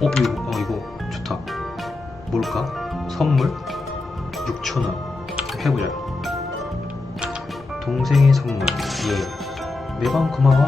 어 이거 어 이거 좋다. 뭘까? 선물? 6천 원. 해보자. 동생의 선물. 예. 매번 고마워.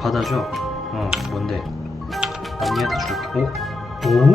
받아줘. 어 뭔데? 언니한테 줄게. 오? 오?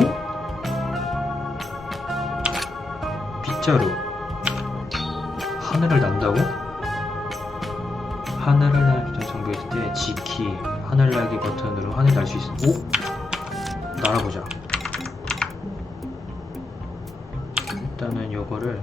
빗자루. 하늘을 난다고? 하늘을 날때 정비했을 때 지키 하늘날기 버튼으로 하늘 날 수 있어. 오? 날아보자. 일단은 요거를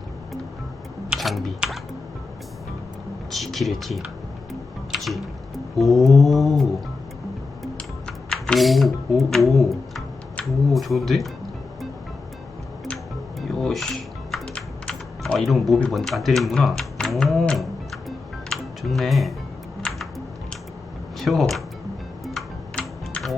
장비 지키랬지. 지. 오. 오, 오, 오. 오, 좋은데? 요시. 아, 이런 몹이 뭔, 안 때리는구나. 오. 좋네. 튀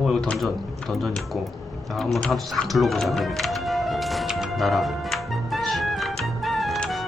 어. 오, 여기 던전. 던전 있고. 아, 한번 한- 싹 둘러보자, 그러면. 나라. 그렇지.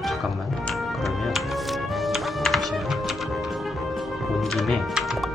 잠깐만. 그러면. 잠시만. 온 김에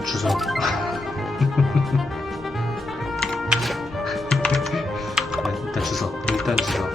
주소. 아, 일단 주소. 일단 주소.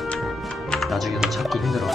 나중에 더 찾기 힘들어.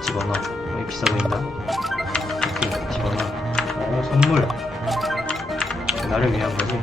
집어넣어. 여기 비싸 보인다. 이렇게 집어넣어. 오, 선물. 나를 위한 거지.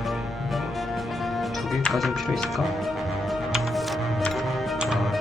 두 개까지는 필요 있을까? 아,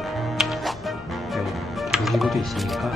여기 무기고도 있으니까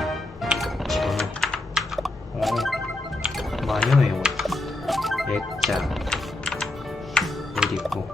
집어넣어. 어, 마녀의 옷. 액자. 옷 입고.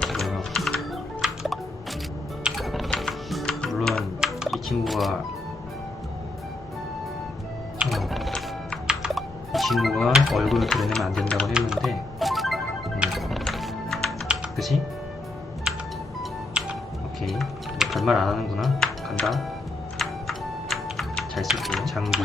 집어넣어. 물론, 이 친구가, 어, 이 친구가 얼굴을 드러내면 안 했는 별말 안 하는구나. 간다. 잘 쓸게요. 장비.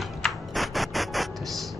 됐어.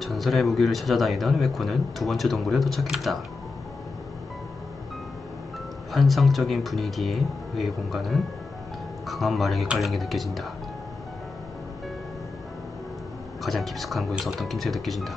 전설의 무기를 찾아다니던 웨코는 두 번째 동굴에 도착했다. 환상적인 분위기에 의의 공간은 강한 마력이 깔린 게 느껴진다. 가장 깊숙한 곳에서 어떤 낌새가 느껴진다.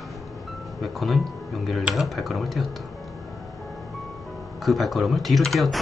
웨코는 용기를 내어 발걸음을 떼었다. 그 발걸음을 뒤로 떼었다.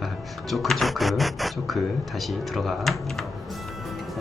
아, 쪼크 쪼크 쪼크 다시 들어가. 어,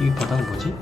이, 이 바닥은 뭐지?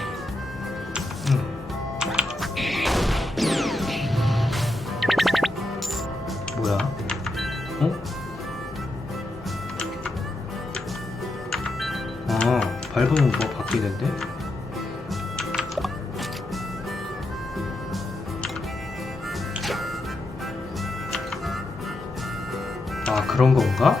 그런 건가?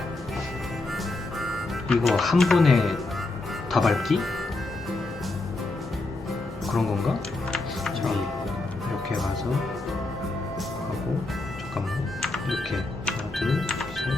이거 한 번에 다 밟기? 그런 건가? 저기, 이렇게 가서 하고, 잠깐만. 이렇게. 하나, 둘, 셋,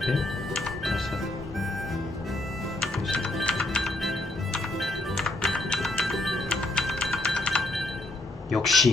넷, 다섯. 여섯. 역시.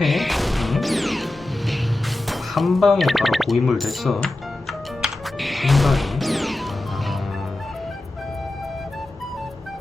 응? 한 방에 바로 고인물 됐어. 한 방에. 아,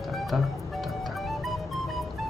딱딱, 딱딱.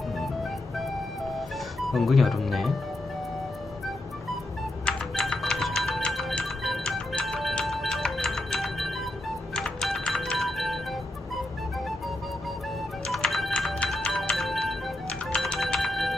음. 은근히 어렵네.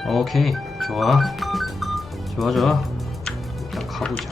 오케이 좋아. 좋아 좋아. 일단 가보자.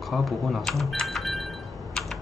가보고 나서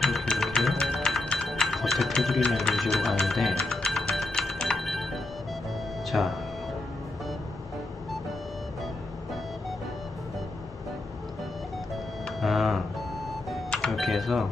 이렇게 이렇게 겉에 테두리는 이런 식으로 가는데. 자. 아, 이렇게 해서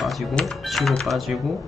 빠지고 치고 빠지고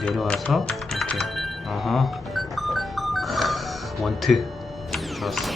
내려와서 이렇게. 아하. 크, 원트. 좋았어.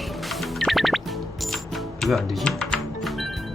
왜 안되지?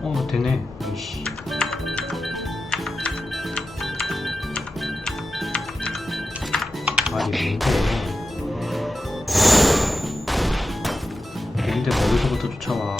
어 되네. 이씨. 아니 뭔데? 아닌데? 머리서부터 쫓아와.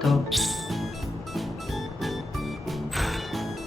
틱톡.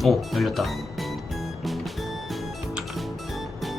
오 열렸다.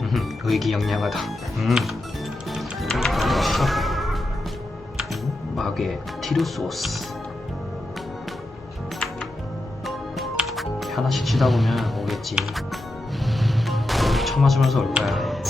음 의기양양하다. 음. 마계 티루소스. 하나씩 치다 보면 오겠지. 쳐맞으면서 올 거야.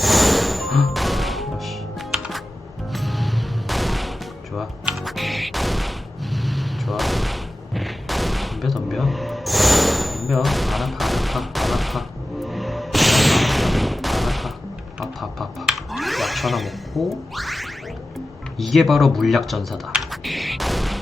이게 바로 물약전사다.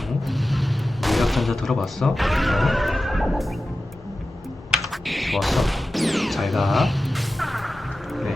어? 물약전사 들어봤어? 어? 좋았어. 잘 가. 그래.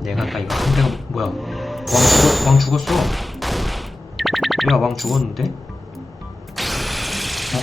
내가 아까 이거 한 대가 뭐야? 왕 죽었 왕 죽었어. 야, 왕 죽었는데?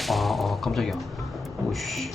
어, 아, 아, 깜짝이야. 오이씨.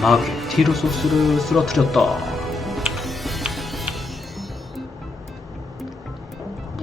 마귀 티르소스를 쓰러뜨렸다.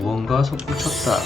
무언가 솟구쳤다.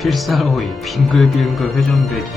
필살호이 빙글빙글 회전배기.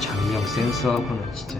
장력 센스하고는 진짜.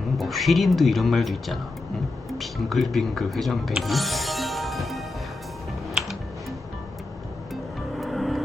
응? 뭐 휘린드 이런 말도 있잖아. 응? 빙글빙글 회전배기.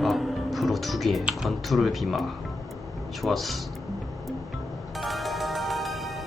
앞으로 두 개, 건투를 비마. 좋았어.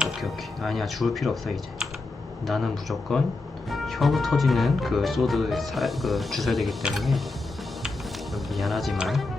오케이 오케이. 아니야 죽을 필요 없어 이제. 나는 무조건 혀부 터지는 그 소드 사, 그 주셔야 되기 때문에 미안하지만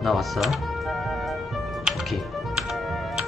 나 왔어. 오케이.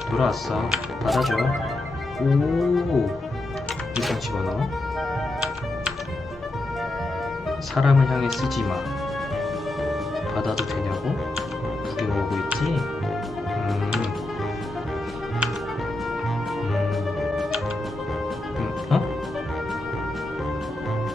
돌아왔어. 받아줘. 오. 일단 집어넣어. 사람을 향해 쓰지 마. 받아도 되냐고? 두개 오고 있지?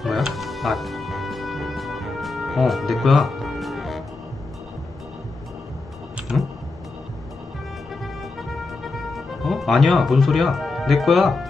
뭐야? 아. 어, 내 거야. 응? 어? 아니야, 뭔 소리야? 내 거야.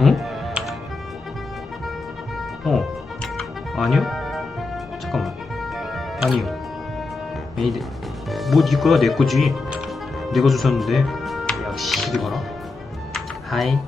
응? 어, 아니요? 잠깐만. 아니요. 에이, 내, 뭐네 거야? 내 거지. 내가 주웠는데. 역시 이리 봐라. 하이.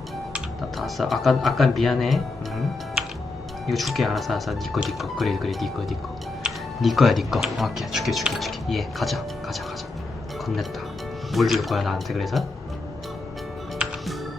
왔어. 아까 아까 미안해. 응? 이거 줄게 알았어 알았어. 네 거, 네 거. 그래 그래 네 거, 네 거. 네 거야 네 거. 어, 오케이 줄게 줄게 줄게. 예, 가자 가자 가자. 겁냈다. 뭘 줄 거야 나한테 그래서?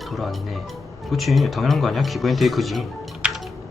돌아왔네. 그렇지 당연한 거 아니야? 기브 앤 테이크지.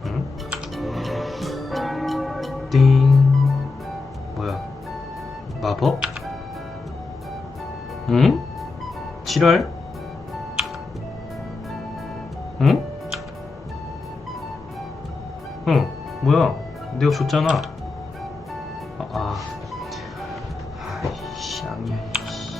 응? 띵. 뭐야? 마법? 응? 지랄? 줬잖아. 아, 아. 아이씨, 아니야, 이씨.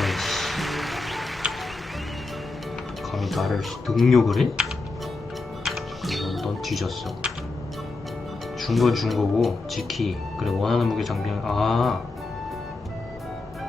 아이씨. 감히 나를 능욕을 해? 이건 넌 뒤졌어. 준 건 준 거고, 지키. 그래, 원하는 무기 장비는, 아.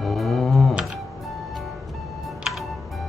오.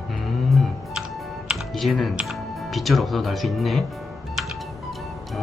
음. 이제는 빗절 없어도 날 수 있네.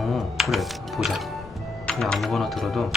어, 그래. 보자. 그냥 아무거나 들어도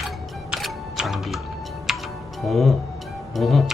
장비. 오, 오.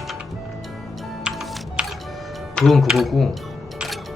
그건 그거고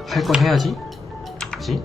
할 건 해야지. 그치?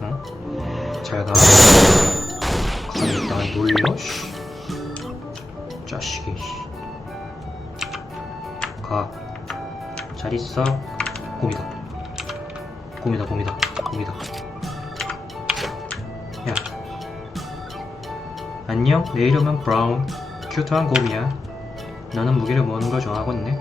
어? 잘 가. 감히 날 놀려? 씨. 자식이. 씨. 가. 잘 있어. 곰이다. 곰이다, 곰이다, 곰이다. 안녕, 내 이름은 브라운. 큐트한 곰이야. 너는 무기를 모으는 걸 좋아하겠네.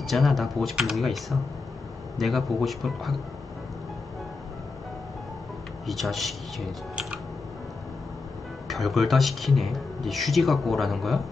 있잖아, 나 보고 싶은 무기가 있어. 내가 보고 싶은 화... 이 자식 이제 별걸 다 시키네. 이제 휴지 갖고 오라는 거야?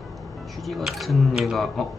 휴지 같은 애가 어?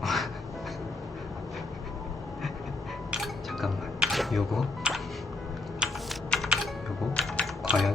잠깐만. 요거 요거 과연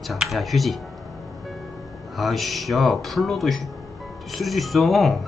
자, 야 휴지. 아이씨, 야 풀로도 쓸 수 있어.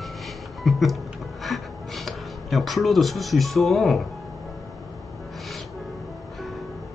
야 풀로도 쓸 수 있어.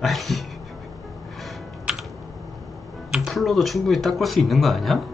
아니 이 풀로도 충분히 닦을 수 있는 거 아니야?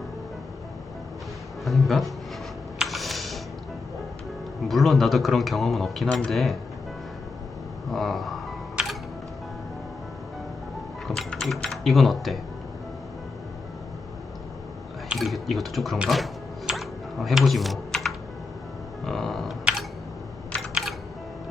아닌가? 물론 나도 그런 경험은 없긴 한데 아 그럼 이, 이건 어때? 아, 이거, 이것도 좀 그런가? 어, 해보지 뭐 어,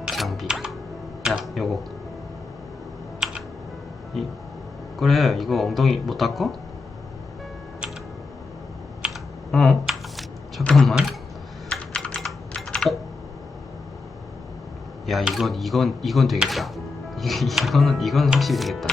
장비 야 요거 이 그래 이거 엉덩이 못 닦어? 어? 잠깐만 어? 야 이건 이건 이건 되겠다 이, 이거는 이건 확실히 되겠다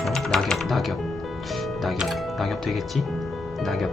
어? 낙엽 낙엽 낙엽 낙엽 되겠지? 낙엽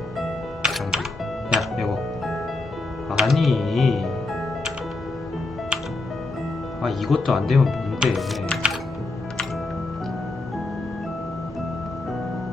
장비 야 요거 아니 아 이것도 안 되면 뭔데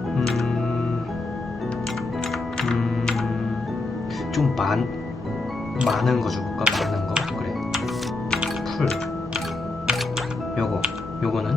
음, 음, 좀 많, 많은 거 줘볼까? 많은 거. 그래. 풀. 요거. 요거는?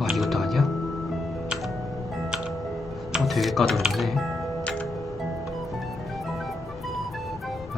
아, 이것도 아니야? 어, 되게 까다롭네.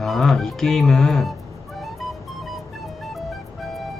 아, 이 게임은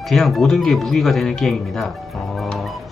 그냥 모든 게 무기가 되는 게임입니다. 어,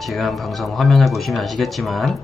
지금 방송 화면을 보시면 아시겠지만,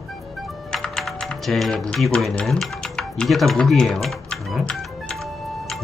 제 무기고에는 이게 다 무기예요. 응?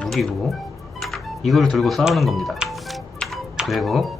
무기고 이걸 들고 싸우는 겁니다. 그리고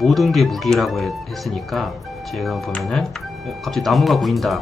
모든 게 무기라고 해- 했으니까 지금 보면은 어, 갑자기 나무가 보인다.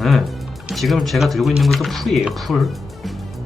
응. 지금 제가 들고 있는 것도 풀이에요. 풀.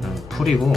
응, 풀이고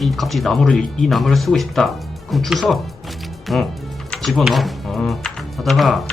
이 갑자기 나무를 이, 이 나무를 쓰고 싶다. 그럼 주워. 어. 집어넣어. 어. 하다가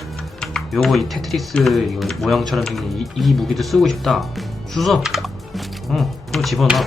요거 이 테트리스 이거 모양처럼 생긴 이, 이 무기도 쓰고 싶다. 주워. 어, 그거 집어넣어.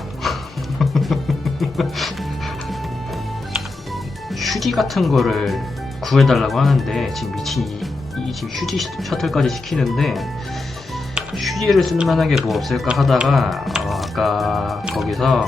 휴지 같은 거를 구해달라고 하는데 지금 미친 이, 이 지금 휴지 셔- 셔틀까지 시키는데 휴지를 쓸 만한 게 뭐 없을까 하다가 어, 아까 거기서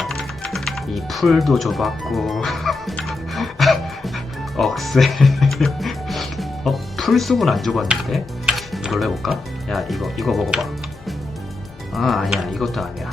이 풀도 줘봤고 억새 어? 풀숲은 안 줘봤는데? 이걸로 해볼까? 야 이거 이거 먹어봐 아 아니야 이것도 아니야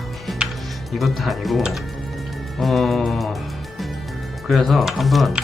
이것도 아니고 어 그래서 한번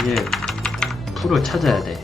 이제 풀을 찾아야 돼이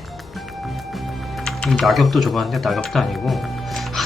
낙엽도 줘봤는데 낙엽도 아니고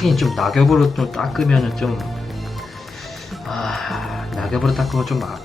하긴 좀 낙엽으로 좀 닦으면은 좀 아, 낙엽으로 닦으면 좀 아,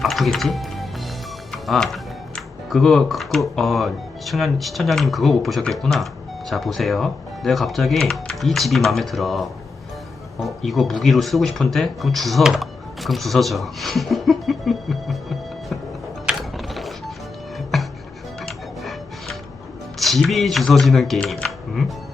아프겠지? 아, 그거, 그거, 어, 시청자, 시청자님 그거 못 보셨겠구나. 자, 보세요. 내가 갑자기 이 집이 마음에 들어. 어, 이거 무기로 쓰고 싶은데? 그럼 주워. 그럼 주워줘. 집이 주워지는 게임. 응?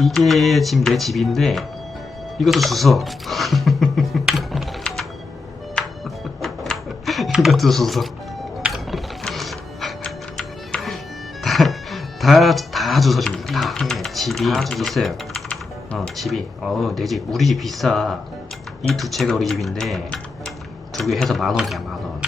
이게 지금 내 집인데, 이것도 주워. 이것도 주워. 다, 다 주워집니다. 다. 집이 다. 있어요. 어, 집이. 어, 내 집. 우리 집 비싸. 이 두 채가 우리 집인데, 두 개 해서 만 원이야, 만 원. 어?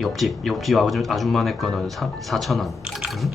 옆집, 옆집 아주, 아줌마네 거는 사, 4천 원. 응?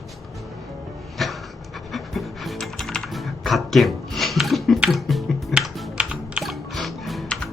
갓겜.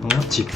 어, 집.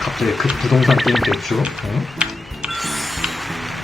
갑자기 그 부동산 게임 됐죠? 어?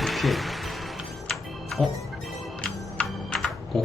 오케이. 어? 오,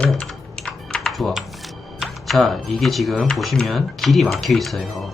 좋아. 자, 이게 지금 보시면 길이 막혀 있어요.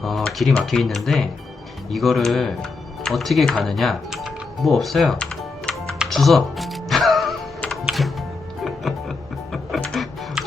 어, 길이 막혀 있는데, 이거를 어떻게 가느냐? 뭐 없어요. 주워.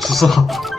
주워.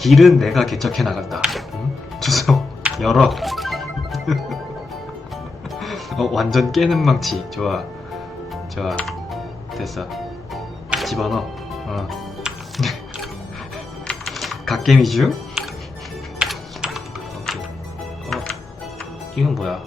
길은 내가 개척해 나간다. 응? 주워. 열어. 어, 완전 깨는 망치. 좋아. 좋아. 됐어. 집어넣어. 어. 갓개미주? 오케이. 어, 이건 뭐야?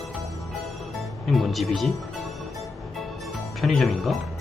이건 뭔 집이지? 편의점인가?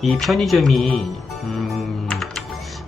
이 편의점이 음,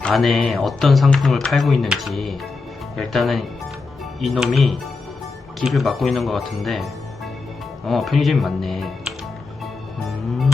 안에 어떤 상품을 팔고 있는지. 일단은 이놈이 길을 막고 있는 것 같은데. 어 편의점이 맞네. 음.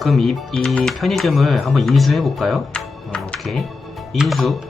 그럼 이, 이 편의점을 한번 인수해 볼까요? 어, 오케이. 인수.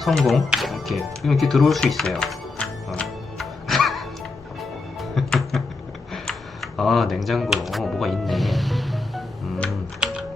성공. 오케이 이렇게 들어올 수 있어요. 어. 아 냉장고. 어, 뭐가 있네. 음,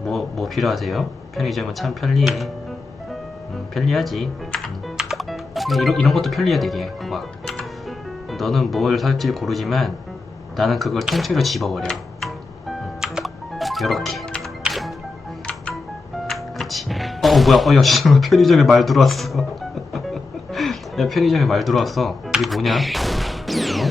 뭐, 뭐 필요하세요? 편의점은 참 편리해. 음, 편리하지. 음. 이런, 이런 것도 편리해 되게. 봐봐. 너는 뭘 살지 고르지만 나는 그걸 통째로 집어버려. 음. 요렇게. 그치. 어, 뭐야. 어, 야, 씨, 편의점에 말 들어왔어. 야, 편의점에 말 들어왔어. 이게 뭐냐? 어?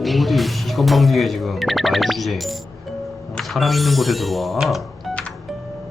어디, 이건방지게 지금. 말 주제. 어, 사람 있는 곳에 들어와.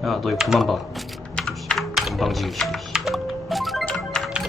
야, 너 이거 그만 봐. 씨, 건방지기 싫어. 씨.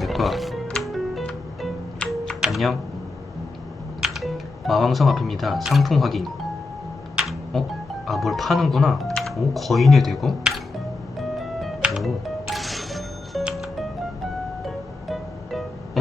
내 거야. 안녕. 마왕성 앞입니다. 상품 확인. 어? 아, 뭘 파는구나. 오, 거인의 대검? 오.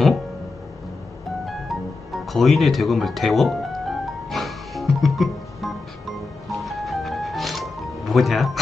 어? 거인의 대검을 데워? 뭐냐?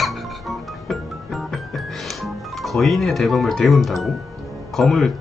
거인의 대검을 데운다고? 검을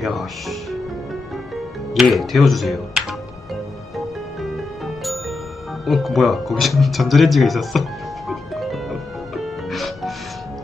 야씨. 예 데워주세요. 어 그 뭐야 거기 전- 전자레인지가 있었어?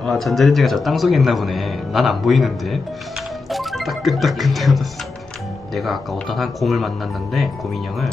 아 전자레인지가 저 땅속에 있나 보네. 난 안 보이는데. 따끈따끈 데워졌어. 내가 아까 어떤 한 곰을 만났는데 곰인형을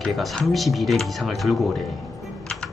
걔가 31렙 이상을 들고 오래.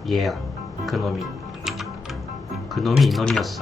얘야 그놈이 그놈이 이놈이었어.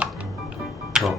너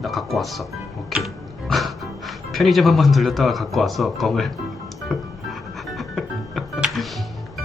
나 갖고 왔어. 오케이. 편의점 한번 들렸다가 갖고 왔어 검을.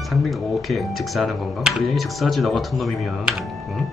상민가 오케이. 즉사하는 건가? 그래 즉사하지 너 같은 놈이면. 응?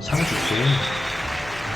상 줄게.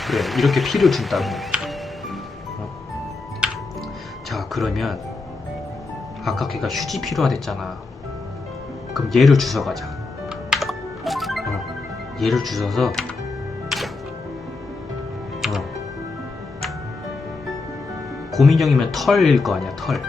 그래 이렇게 피를 준다고. 어? 자 그러면 아까 걔가 휴지 필요하댔잖아. 그럼 얘를 주워 가자. 어 얘를 주워서 어. 고민형이면 털일 거 아니야 털.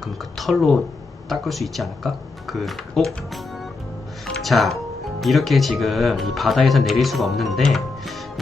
그럼 그 털로 닦을 수 있지 않을까? 그 어? 자 이렇게 지금 이 바다에서 내릴 수가 없는데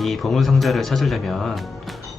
이 보물 상자를 찾으려면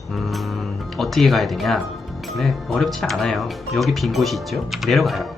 음 어떻게 가야 되냐? 네 어렵지 않아요. 여기 빈 곳이 있죠? 내려가요.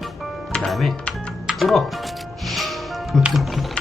그 다음에 뚫어. 네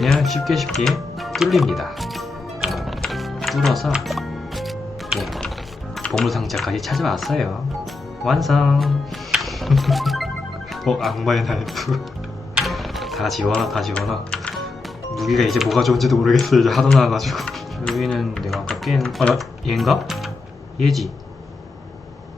그냥 쉽게 쉽게 뚫립니다. 어, 뚫어서 네 보물상자까지 찾아왔어요. 완성! 어 악마의 나이프 다 지워놔 다 지워놔. 무기가 이제 뭐가 좋은지도 모르겠어 이제 하도 나와가지고. 여기는 내가 아까 깬 어, 야, 얘인가? 얘지.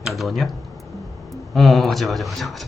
야 너냐? 어 맞아 맞아 맞아 맞아.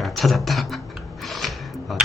야, 찾았다. 어,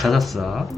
찾았어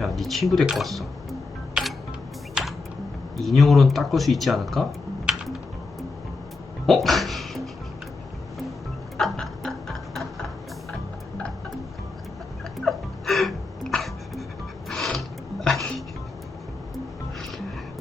야네 친구 데리고 왔어 인형으로는 닦을 수 있지 않을까? 어?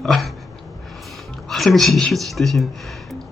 아, 화장실 휴지 대신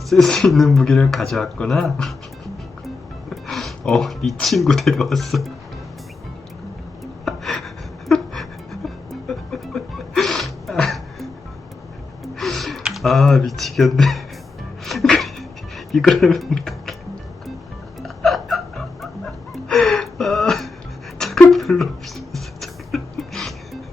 쓸 수 있는 무기를 가져왔구나. 어, 네 친구 데려왔어. 아, 미치겠네. 이거를 어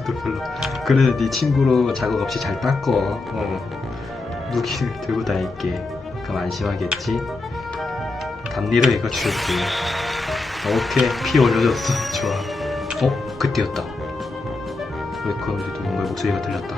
자극도 별로. 그래도 네 친구로 자극 없이 잘 닦어. 어. 무기를 들고 다닐게. 그럼 안심하겠지? 담리로 이거 줄게. 오케이. 피 올려줬어. 좋아. 어? 그때였다. 왜 그런데 누군가의 목소리가 들렸다.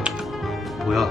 뭐야?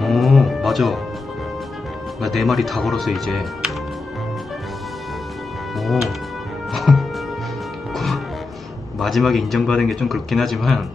어 맞아. 나네 마리 다 걸었어 이제. 오 마지막에 인정받은 게 좀 그렇긴 하지만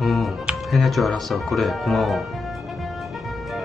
어 해낼 줄 알았어. 그래 고마워.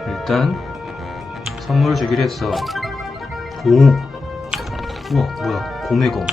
일단 선물 주기로 했어. 오 우와 뭐야. 고매검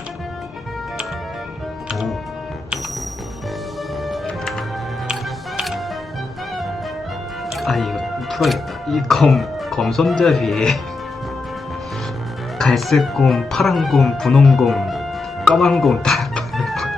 오아 이거 풀어야겠다. 이 검 검손잡이에 갈색곰, 파란곰, 분홍곰, 까만 곰 다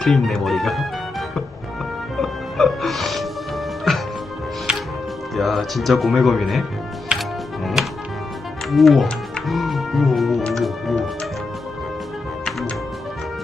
박혀있네 머리가. 야 진짜 고매검이네. 어? 우와. 우와 우와 우와 우와. 우와.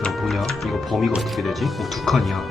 야 뭐냐? 이거 범위가 어떻게 되지? 어, 두 칸이야.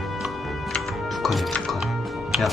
두 칸이야 두칸야.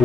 오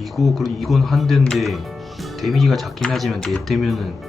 이거, 그럼 이건 한 대인데, 데미지가 작긴 하지만 네 대면은,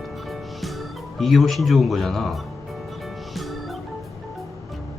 이게 훨씬 좋은 거잖아.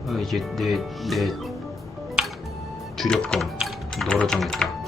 아, 이제 내, 내, 주력검, 너로 정했다.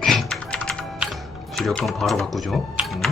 주력검 바로 바꾸죠. 응?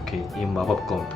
오케이, 이 마법검.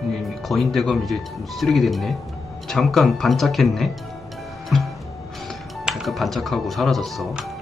음, 거인 대검 이제 쓰레기 됐네. 잠깐 반짝했네. 잠깐 반짝하고 사라졌어.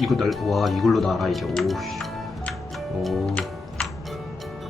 이거, 날, 와 이걸로 날아 이제. 오씨. 오.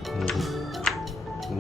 오. 오.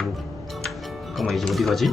잠깐만 이제 어디 가지?